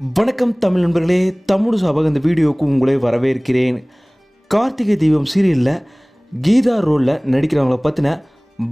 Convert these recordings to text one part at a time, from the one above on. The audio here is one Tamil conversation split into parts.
வணக்கம் தமிழ் நண்பர்களே தமிழ் சாபாக இந்த வீடியோவுக்கு உங்களை வரவேற்கிறேன். கார்த்திகை தீபம் சீரியலில் கீதா ரோலில் நடிக்கிறவங்கள பற்றின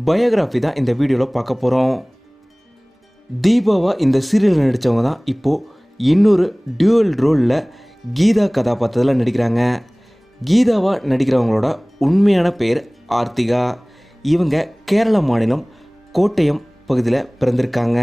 பயோகிராஃபி தான் இந்த வீடியோவில் பார்க்க போகிறோம் தீபாவா இந்த சீரியலில் நடித்தவங்க தான் இப்போது இன்னொரு டியூவல் ரோலில் கீதா கதாபாத்திரத்தில் நடிக்கிறாங்க. கீதாவாக நடிக்கிறவங்களோட உண்மையான பெயர் ஆர்த்திகா. இவங்க கேரள மாநிலம் கோட்டயம் பகுதியில் பிறந்திருக்காங்க.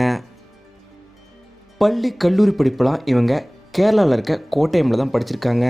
பள்ளி கல்லூரி படிப்பெல்லாம் இவங்க கேரளாவில் இருக்க கோட்டயமில் தான் படிச்சிருக்காங்க.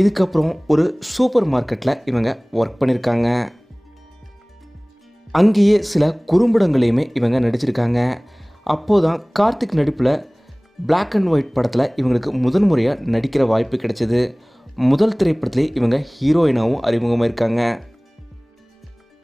இதுக்கப்புறம் ஒரு சூப்பர் மார்க்கெட்டில் இவங்க ஒர்க் பண்ணியிருக்காங்க அங்கேயே சில குறும்படங்களையுமே இவங்க நடிச்சிருக்காங்க. அப்போது தான் கார்த்திக் நடிப்பில் பிளாக் அண்ட் ஒயிட் படத்தில் இவங்களுக்கு முதன்முறையாக நடிக்கிற வாய்ப்பு கிடைச்சிது. முதல் திரைப்படத்திலே இவங்க ஹீரோயினாகவும் அறிமுகமாக இருக்காங்க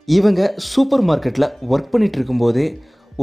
இவங்க சூப்பர் மார்க்கெட்டில் ஒர்க் பண்ணிகிட்டு இருக்கும்போதே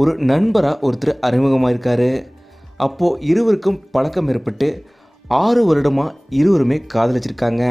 ஒரு நண்பராக ஒருத்தர் அறிமுகமாக இருக்காரு அப்போது இருவருக்கும் பழக்கம் ஏற்பட்டு ஆறு வருடமாக இருவருமே காதலிச்சிருக்காங்க.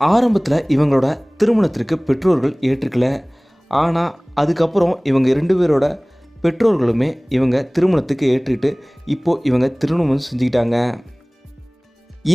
ஆரம்பத்தில் இவங்களோட திருமணத்திற்கு பெற்றோர்கள் ஏற்றுக்கல. ஆனால் அதுக்கப்புறம் இவங்க ரெண்டு பேரோட பெற்றோர்களுமே இவங்க திருமணத்துக்கு ஏற்றுக்கிட்டு இப்போது இவங்க திருமணம் செஞ்சுக்கிட்டாங்க.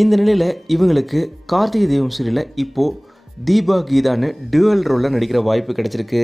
இந்த நிலையில் இவங்களுக்கு கார்த்திகை தீபம் சீரியலில் இப்போது தீபா கீதான்னு டுவல் ரோலில் நடிக்கிற வாய்ப்பு கிடச்சிருக்கு.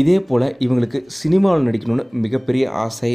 இதே போல் இவங்களுக்கு சினிமாவில் நடிக்கணும்னு மிகப்பெரிய ஆசை.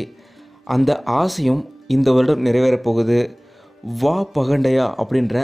அந்த ஆசையும் இந்த வருடம் நிறைவேறப் போகுது. வா பகண்டையா அப்படின்ற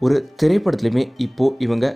ஒரு திரைப்படத்துலையுமே இப்போது இவங்க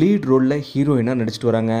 லீட் ரோலில் ஹீரோயினாக நடிச்சிட்டு வராங்க.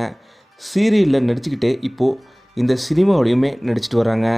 சீரியலில் நடிச்சுக்கிட்டே இப்போது இந்த சினிமாவிலையுமே நடிச்சிட்டு வராங்க.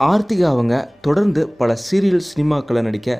ஆர்த்திகா அவங்க தொடர்ந்து பல சீரியல் சினிமாக்களை நடிக்க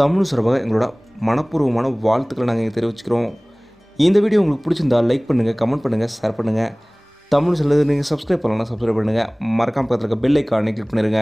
தமிழ் சார்பாக எங்களோட மனப்பூர்வமான வாழ்த்துக்களை நாங்கள் தெரிவிச்சுக்கிறோம். இந்த வீடியோ உங்களுக்கு பிடிச்சிருந்தா லைக் பண்ணுங்கள் கமெண்ட் பண்ணுங்கள் ஷேர் பண்ணுங்கள் தமிழ் சொல்லுது நீங்கள் சப்ஸ்கிரைப் பண்ணலாம் சப்ஸ்கிரைப் பண்ணுங்கள் மறக்காம பக்கத்தில் இருக்க பெல் ஐக்கானை கிளிக் பண்ணிடுங்க